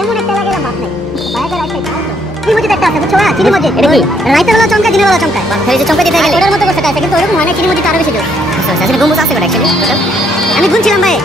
এমন একটা লাগে বাপ নাই বাইরে রাইতে চিনি মসজিদ একটা আছে বুঝছ? না চিনি মসজিদ এটা কি? রাইতে বেলা চমকা দিনের বেলা চমকা। তাহলে যে চমকা দিতে গেলে। ওটার মতো করতে চাইছে কিন্তু ওরকম হয় না চিনি মসজিদ আরও বেশি জোর। আসলে গম্বুজ আছে অ্যাকচুয়ালি আমি গুনছিলাম ভাই।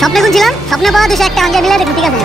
স্বপ্নে গুনছিলাম স্বপ্নে পাওয়া দুশো একটা মিলাই দেখুন ঠিক আছে?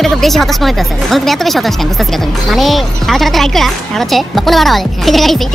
একটু বেশি হতাশ মনে হচ্ছে তুমি এত বেশি হতাশ কেন? বুঝতেছি তুমি মানে সাড়ে ছটাতে রাইড করা আর হচ্ছে বকুল বাড়া হয় এই জায়গায় আইছি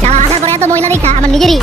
সারা আসার পরে এত মহিলা দেখা আমার নিজেরই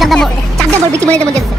চারটা চারটা বড় বিচি মনে যেতে মন যাচ্ছে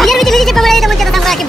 নিজের বিচি নিজে কমে যেতে মন যাচ্ছে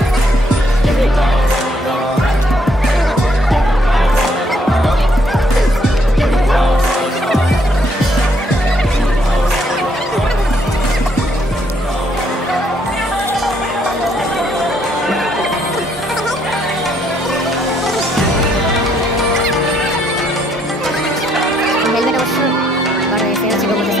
Gracias. Pues